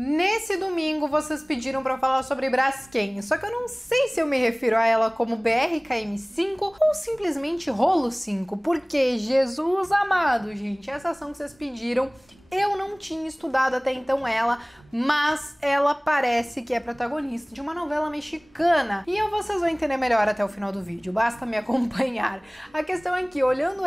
Nesse domingo vocês pediram para falar sobre Braskem, só que eu não sei se eu me refiro a ela como BRKM5 ou simplesmente Rolo 5, porque Jesus amado, gente, essa ação que vocês pediram eu não tinha estudado até então ela, mas ela parece que é protagonista de uma novela mexicana. E eu, vocês vão entender melhor até o final do vídeo, basta me acompanhar. A questão é que, olhando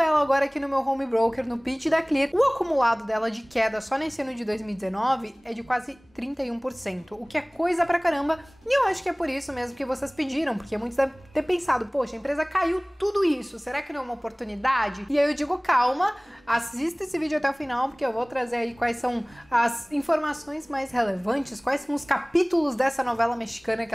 ela agora aqui no meu home broker, no pitch da Clear, o acumulado dela de queda só nesse ano de 2019 é de quase 31%, o que é coisa pra caramba. E eu acho que é por isso mesmo que vocês pediram, porque muitos devem ter pensado, poxa, a empresa caiu tudo isso, será que não é uma oportunidade? E aí eu digo, calma, assista esse vídeo até o final, porque eu vou trazer aí quais são as informações mais relevantes, quais são os capítulos dessa novela mexicana que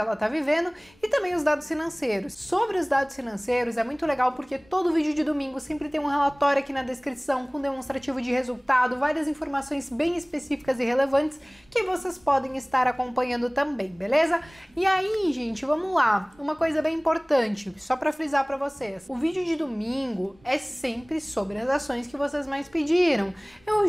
ela tá vivendo e também os dados financeiros. Sobre os dados financeiros, é muito legal porque todo vídeo de domingo sempre tem um relatório aqui na descrição com demonstrativo de resultado, várias informações bem específicas e relevantes que vocês podem estar acompanhando também, beleza? E aí, gente, vamos lá. Uma coisa bem importante, só para frisar para vocês. O vídeo de domingo é sempre sobre as ações que vocês mais pediram. Eu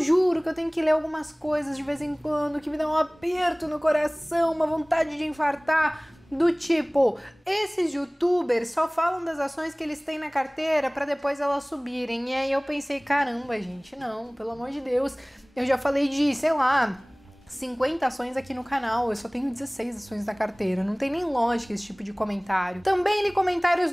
juro que eu tenho que ler algumas coisas de vez em quando que me dão um aperto no coração, uma vontade de infartar. Do tipo, esses youtubers só falam das ações que eles têm na carteira para depois elas subirem. E aí eu pensei, caramba, gente, não, pelo amor de Deus. Eu já falei de, sei lá, 50 ações aqui no canal, eu só tenho 16 ações na carteira. Não tem nem lógica esse tipo de comentário. Também li comentários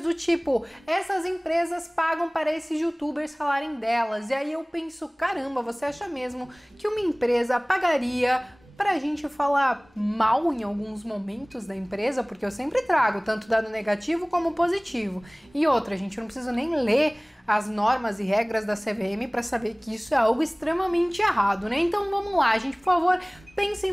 do tipo: essas empresas pagam para esses youtubers falarem delas. E aí eu penso: caramba, você acha mesmo que uma empresa pagaria para a gente falar mal em alguns momentos da empresa, porque eu sempre trago tanto dado negativo como positivo. E outra, gente, eu não preciso nem ler as normas e regras da CVM para saber que isso é algo extremamente errado, né? Então vamos lá, gente, por favor, pensem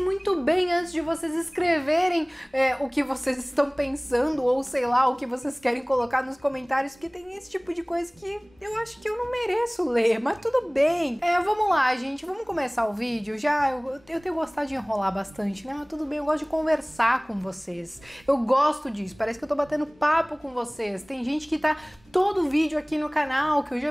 muito bem antes de vocês escreverem é, o que vocês estão pensando ou sei lá, o que vocês querem colocar nos comentários, porque tem esse tipo de coisa que eu acho que eu não mereço ler, mas tudo bem. É, vamos lá, gente, vamos começar o vídeo. Já eu, eu tenho gostado de enrolar bastante, né? Mas tudo bem, eu gosto de conversar com vocês. Eu gosto disso, parece que eu tô batendo papo com vocês. Tem gente que tá todo vídeo aqui no canal, que eu já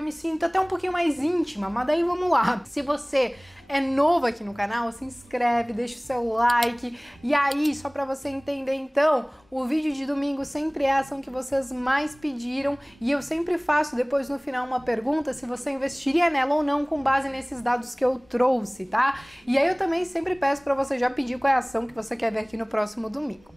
me sinto até um pouquinho mais íntima, mas daí vamos lá. Se você é novo aqui no canal, se inscreve, deixa o seu like. E aí, só para você entender então, o vídeo de domingo sempre é a ação que vocês mais pediram e eu sempre faço depois no final uma pergunta se você investiria nela ou não com base nesses dados que eu trouxe, tá? E aí eu também sempre peço para você já pedir qual é a ação que você quer ver aqui no próximo domingo.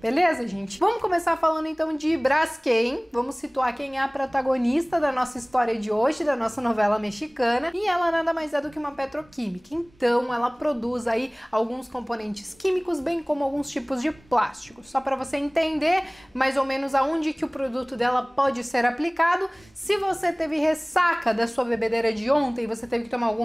Beleza, gente? Vamos começar falando então de Braskem. Vamos situar quem é a protagonista da nossa história de hoje, da nossa novela mexicana, e ela nada mais é do que uma petroquímica. Então, ela produz aí alguns componentes químicos, bem como alguns tipos de plástico. Só para você entender mais ou menos aonde que o produto dela pode ser aplicado. Se você teve ressaca da sua bebedeira de ontem e você teve que tomar algum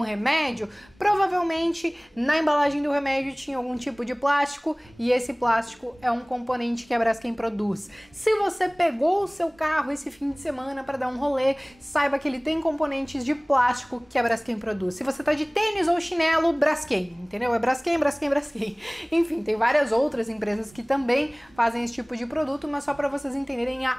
remédio, provavelmente na embalagem do remédio tinha algum tipo de plástico e esse plástico é um componente que a Braskem produz. Se você pegou o seu carro esse fim de semana para dar um rolê, saiba que ele tem componentes de plástico que a Braskem produz. Se você tá de tênis ou chinelo, modelo Braskem, entendeu? É Braskem, Braskem, Braskem. Enfim, tem várias outras empresas que também fazem esse tipo de produto, mas só para vocês entenderem a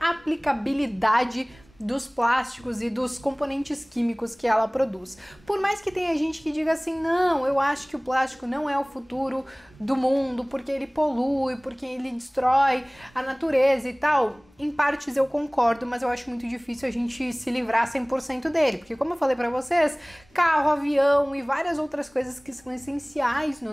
aplicabilidade dos plásticos e dos componentes químicos que ela produz. Por mais que tenha gente que diga assim, não, eu acho que o plástico não é o futuro do mundo, porque ele polui, porque ele destrói a natureza e tal. Em partes eu concordo, mas eu acho muito difícil a gente se livrar 100% dele, porque como eu falei para vocês, carro, avião e várias outras coisas que são essenciais no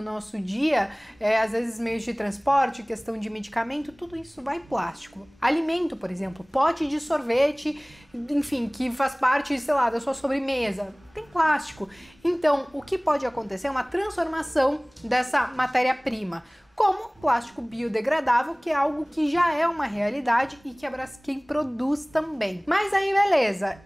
nosso dia, é, às vezes meios de transporte, questão de medicamento, tudo isso vai plástico. Alimento, por exemplo, pote de sorvete, enfim, que faz parte, sei lá, da sua sobremesa, tem plástico. Então, o que pode acontecer é uma transformação dessa matéria-prima como plástico biodegradável, que é algo que já é uma realidade e que a Braskem produz também. Mas aí, beleza,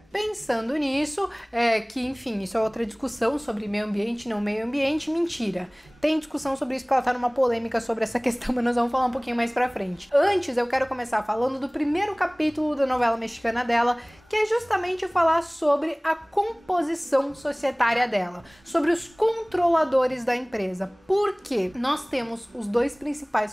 Pensando nisso, é, que enfim, isso é outra discussão sobre meio ambiente, não meio ambiente, mentira. Tem discussão sobre isso, que ela tá numa polêmica sobre essa questão, mas nós vamos falar um pouquinho mais pra frente. Antes, eu quero começar falando do primeiro capítulo da novela mexicana dela, que é justamente falar sobre a composição societária dela, sobre os controladores da empresa. Porque nós temos os dois principais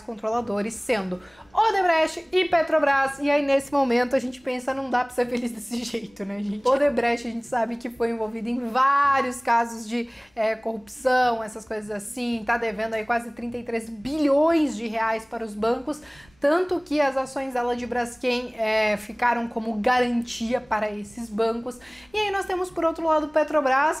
controladores sendo Odebrecht e Petrobras, e aí nesse momento a gente pensa, não dá pra ser feliz desse jeito, né, gente. Odebrecht, a gente sabe que foi envolvido em vários casos de é, corrupção, essas coisas assim, tá devendo aí quase 33 bilhões de reais para os bancos, tanto que as ações dela de Braskem é, ficaram como garantia para esses bancos. E aí nós temos por outro lado Petrobras,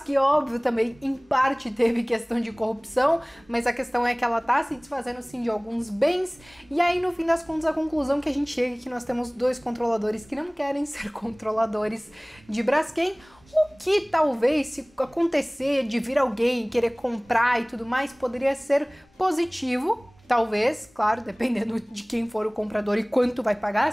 que óbvio também em parte teve questão de corrupção, mas a questão é que ela tá se desfazendo sim de alguns bens. E aí no fim das contas a conclusão que a gente chega é que nós temos dois controladores que não querem ser controladores de Braskem. O que talvez, se acontecer de vir alguém querer comprar e tudo mais, poderia ser positivo, Talvez, claro, dependendo de quem for o comprador e quanto vai pagar,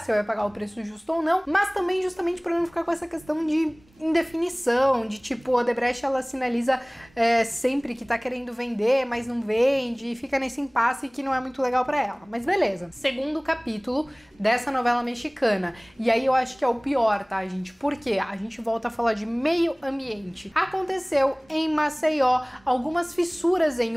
se vai pagar o preço justo ou não, mas também justamente para não ficar com essa questão de indefinição, de tipo, a Odebrecht ela sinaliza é, sempre que tá querendo vender, mas não vende, e fica nesse impasse que não é muito legal para ela. Mas beleza. Segundo capítulo dessa novela mexicana. E aí eu acho que é o pior, tá, gente? Porque a gente volta a falar de meio ambiente. Aconteceu em Maceió algumas fissuras em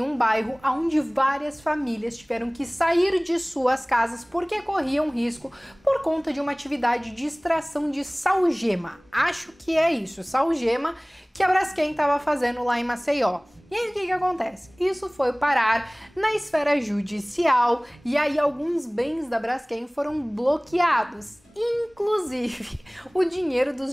um bairro onde várias famílias tiveram que sair de suas casas porque corriam risco por conta de uma atividade de extração de salgema. Acho que é isso, salgema que a Braskem estava fazendo lá em Maceió. E aí o que, que acontece? Isso foi parar na esfera judicial e aí alguns bens da Braskem foram bloqueados inclusive o dinheiro dos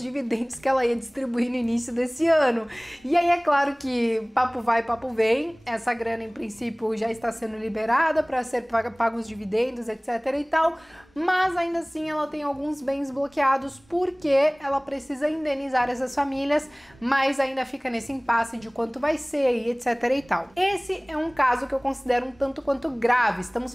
dividendos que ela ia distribuir no início desse ano. E aí é claro que papo vai, papo vem, essa grana em princípio já está sendo liberada para ser pagos os dividendos, etc e tal, mas ainda assim ela tem alguns bens bloqueados porque ela precisa indenizar essas famílias, mas ainda fica nesse impasse de quanto vai ser e etc e tal. Esse é um caso que eu considero um tanto quanto grave. Estamos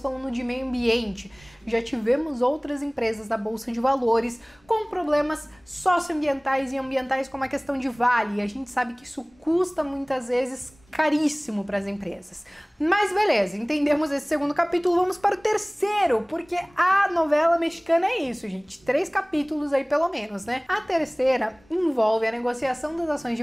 falando de meio ambiente. Já tivemos outras empresas da bolsa de valores com problemas socioambientais e ambientais como a questão de vale. E a gente sabe que isso custa muitas vezes caríssimo para as empresas. Mas beleza, entendemos esse segundo capítulo, vamos para o terceiro, porque a novela mexicana é isso, gente. Três capítulos aí pelo menos, né? A terceira envolve a negociação das ações de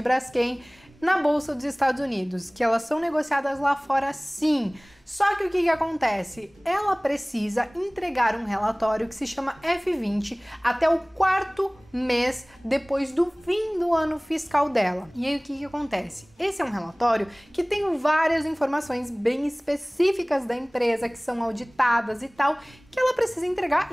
Braskem na bolsa dos Estados Unidos, que elas são negociadas lá fora sim. Só que o que, que acontece? Ela precisa entregar um relatório que se chama F20 até o quarto mês depois do fim do ano fiscal dela. E aí o que, que acontece? Esse é um relatório que tem várias informações bem específicas da empresa que são auditadas e tal, que ela precisa entregar.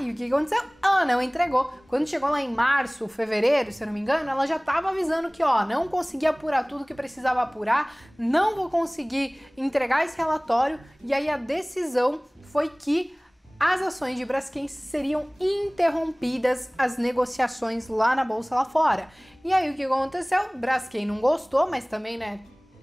E o que aconteceu? Ela não entregou. Quando chegou lá em março, fevereiro, se eu não me engano, ela já estava avisando que, ó, não consegui apurar tudo que precisava apurar, não vou conseguir entregar esse relatório. E aí a decisão foi que as ações de Braskem seriam interrompidas as negociações lá na bolsa lá fora. E aí o que aconteceu? Braskem não gostou, mas também, né,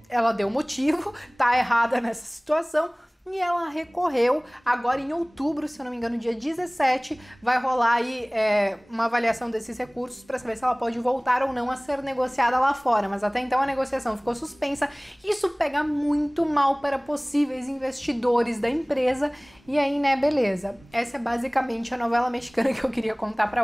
ela deu motivo, tá errada nessa situação e ela recorreu. Agora em outubro, se eu não me engano, dia 17, vai rolar aí é, uma avaliação desses recursos para saber se ela pode voltar ou não a ser negociada lá fora. Mas até então a negociação ficou suspensa. Isso pega muito mal para possíveis investidores da empresa. E aí, né, beleza. Essa é basicamente a novela mexicana que eu queria contar para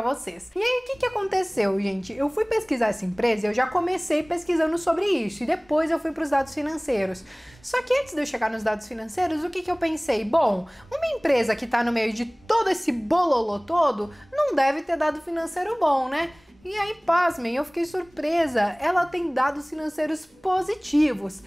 vocês. E aí, o que, que aconteceu, gente? Eu fui pesquisar essa empresa, eu já comecei pesquisando sobre isso e depois eu fui para os dados financeiros. Só que antes de eu chegar nos dados financeiros, o que, que eu pensei? Bom, uma empresa que está no meio de todo esse bololô todo não deve ter dado financeiro bom, né? E aí, pasmem, eu fiquei surpresa. Ela tem dados financeiros positivos.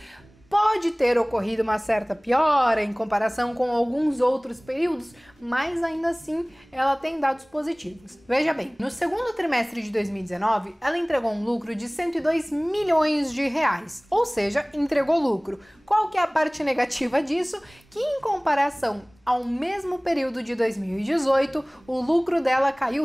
Pode ter ocorrido uma certa piora em comparação com alguns outros períodos, mas ainda assim ela tem dados positivos. Veja bem, no segundo trimestre de 2019, ela entregou um lucro de 102 milhões de reais, ou seja, entregou lucro. Qual que é a parte negativa disso? Que em comparação ao mesmo período de 2018, o lucro dela caiu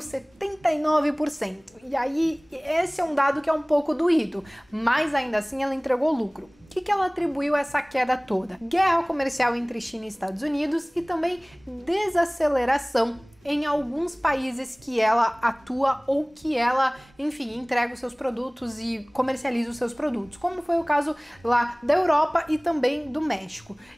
79%. E aí, esse é um dado que é um pouco doído, mas ainda assim ela entregou lucro que, que ela atribuiu essa queda toda? Guerra comercial entre China e Estados Unidos e também desaceleração em alguns países que ela atua ou que ela, enfim, entrega os seus produtos e comercializa os seus produtos, como foi o caso lá da Europa e também do México.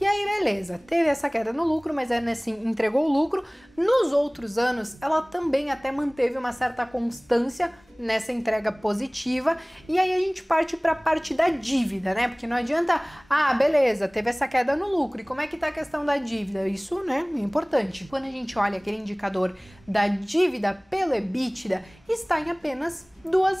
E aí, beleza, teve essa queda no lucro, mas ainda assim entregou o lucro. Nos outros anos, ela também até manteve uma certa constância nessa entrega positiva. E aí a gente parte para a parte da dívida, né? Porque não adianta, ah, beleza, teve essa queda no lucro. E como é que tá a questão da dívida? Isso, né, é importante. Quando a gente olha aquele indicador da dívida pelo EBITDA está em apenas duas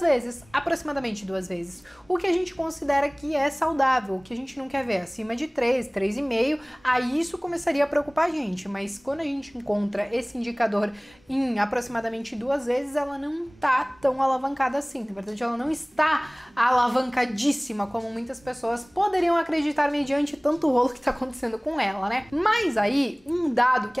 vezes, aproximadamente duas vezes. O que a gente considera que é saudável, o que a gente não quer ver acima de 3, 3,5, aí isso começaria a preocupar a gente, mas quando a gente encontra esse indicador em aproximadamente duas vezes, ela não tá tão alavancada assim. Na verdade, ela não está alavancadíssima como muitas pessoas poderiam acreditar mediante tanto rolo que tá acontecendo com ela, né? Mas aí, um dado que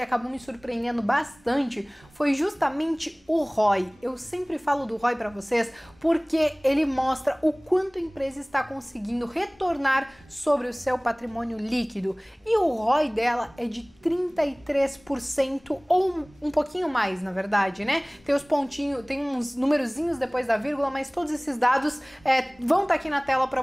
acabou me surpreendendo bastante foi justamente o ROI. Eu sempre falo do ROI para vocês porque ele mostra o quanto a empresa está conseguindo retornar sobre o seu patrimônio líquido. E o ROI dela é de 33% ou um pouquinho mais, na verdade, né? Tem os pontinhos, tem uns numerozinhos depois da vírgula, mas todos esses dados é, vão estar tá aqui na tela para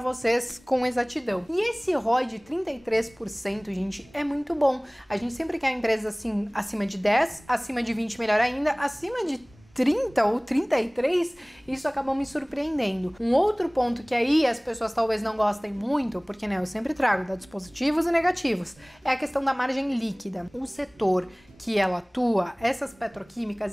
vocês com exatidão. E esse ROI de 33%, gente, é muito bom. A gente sempre quer empresas assim acima de 10, acima de 20 melhor ainda, acima de 30 ou 33, isso acabou me surpreendendo. Um outro ponto que aí as pessoas talvez não gostem muito, porque né, eu sempre trago dados positivos e negativos, é a questão da margem líquida. O setor que ela atua, essas petroquímicas,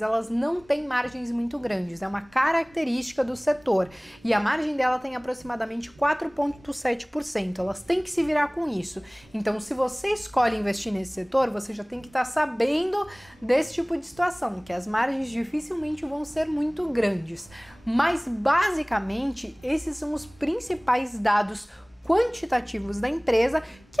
elas não têm margens muito grandes, é uma característica do setor. E a margem dela tem aproximadamente 4,7%. Elas têm que se virar com isso. Então, se você escolhe investir nesse setor, você já tem que estar tá sabendo desse tipo de situação, que as margens dificilmente vão ser muito grandes. Mas basicamente, esses são os principais dados quantitativos da empresa, que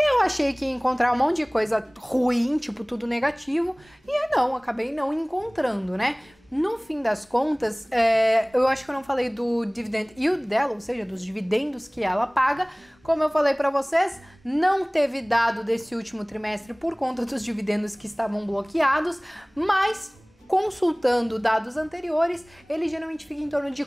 eu achei que ia encontrar um monte de coisa ruim, tipo tudo negativo, e não, acabei não encontrando, né? No fim das contas, é, eu acho que eu não falei do dividend yield dela, ou seja, dos dividendos que ela paga. Como eu falei para vocês, não teve dado desse último trimestre por conta dos dividendos que estavam bloqueados, mas consultando dados anteriores, ele geralmente fica em torno de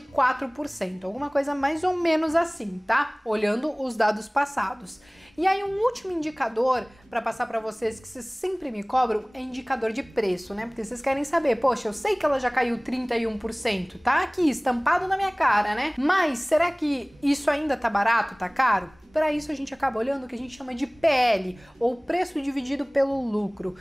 4%, alguma coisa mais ou menos assim, tá? Olhando os dados passados. E aí um último indicador para passar para vocês que vocês sempre me cobram é indicador de preço, né? Porque vocês querem saber, poxa, eu sei que ela já caiu 31%, tá aqui estampado na minha cara, né? Mas será que isso ainda tá barato, tá caro? Para isso a gente acaba olhando o que a gente chama de PL, ou preço dividido pelo lucro.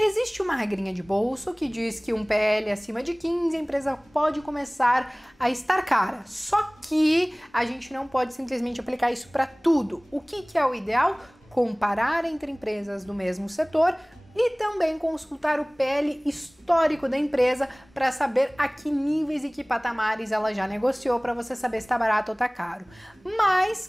Existe uma regrinha de bolso que diz que um PL acima de 15 a empresa pode começar a estar cara. Só que a gente não pode simplesmente aplicar isso para tudo. O que, que é o ideal? Comparar entre empresas do mesmo setor e também consultar o PL histórico da empresa para saber a que níveis e que patamares ela já negociou para você saber se está barato ou está caro. Mas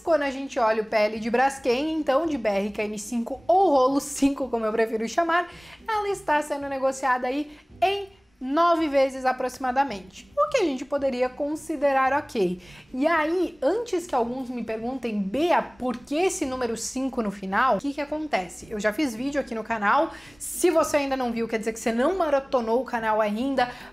quando a gente olha o PL de Braskem, então de BRKM5 ou Rolo 5, como eu prefiro chamar, ela está sendo negociada aí em nove vezes aproximadamente, o que a gente poderia considerar ok. E aí, antes que alguns me perguntem, Bea, por que esse número 5 no final? O que, que acontece? Eu já fiz vídeo aqui no canal, se você ainda não viu, quer dizer que você não maratonou o canal ainda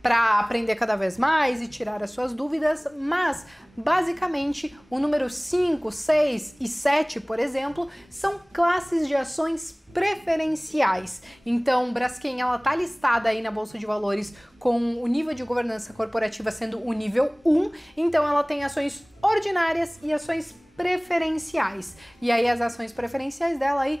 para aprender cada vez mais e tirar as suas dúvidas, mas basicamente o número 5, 6 e 7, por exemplo, são classes de ações preferenciais. Então, Braskem ela tá listada aí na bolsa de valores com o nível de governança corporativa sendo o nível 1, então ela tem ações ordinárias e ações preferenciais. E aí as ações preferenciais dela aí,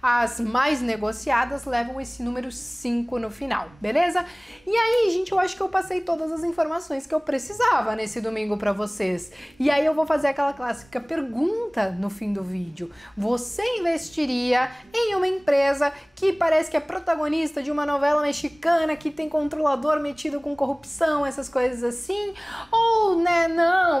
as mais negociadas, levam esse número 5 no final, beleza? E aí, gente, eu acho que eu passei todas as informações que eu precisava nesse domingo para vocês. E aí eu vou fazer aquela clássica pergunta no fim do vídeo. Você investiria em uma empresa que parece que é protagonista de uma novela mexicana que tem controlador metido com corrupção, essas coisas assim? Ou, né, não,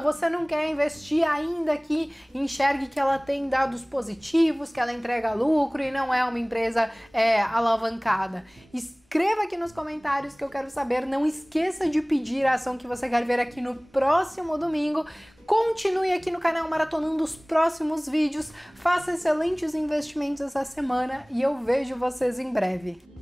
você não quer investir ainda que enxergue que ela tem dados positivos, que ela entrega lucro e não é uma empresa é, alavancada. Escreva aqui nos comentários que eu quero saber. Não esqueça de pedir a ação que você quer ver aqui no próximo domingo. Continue aqui no canal maratonando os próximos vídeos. Faça excelentes investimentos essa semana e eu vejo vocês em breve.